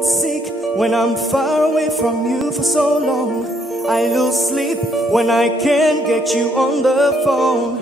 get sick when I'm far away from you for so long. I lose sleep when I can't get you on the phone.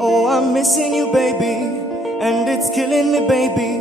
Oh, I'm missing you, baby, and it's killing me, baby.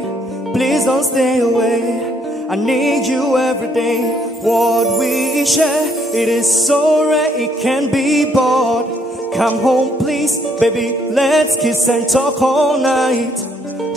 Please don't stay away. I need you every day. What we share, it is so rare, it can't be bought. Come home, please, baby. Let's kiss and talk all night.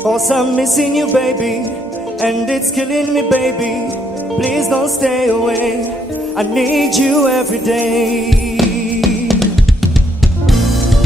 Cause I'm missing you, baby. And it's killing me, baby. Please don't stay away. I need you every day.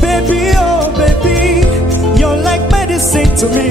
Baby, oh, baby. You're like medicine to me.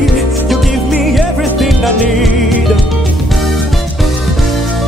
You give me everything I need.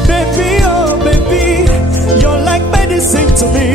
Baby, oh, baby. You're like medicine to me.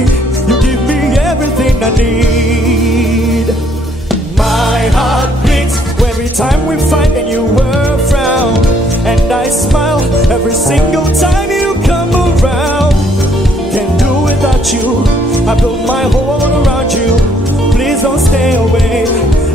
You give me everything I need. My heart beats every time we fight and you were I built my whole world around you. Please don't stay away.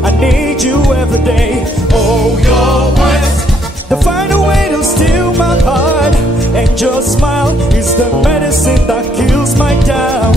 I need you every day. Oh, your words, they find a way to steal my heart. And your smile is the medicine that kills my doubt.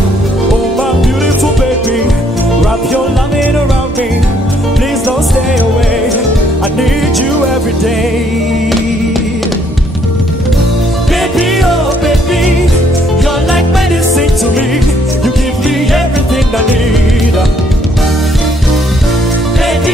Oh, my beautiful baby, wrap your loving around me. Please don't stay away. I need you every day.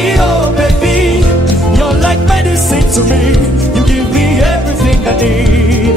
baby, oh baby, you're like medicine to me. You give me everything I need.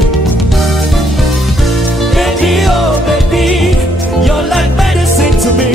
Baby, oh baby, you're like medicine to me.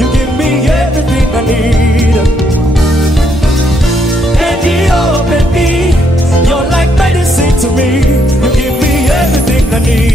You give me everything I need. Baby, oh baby, you're like medicine to me. You give me everything I need.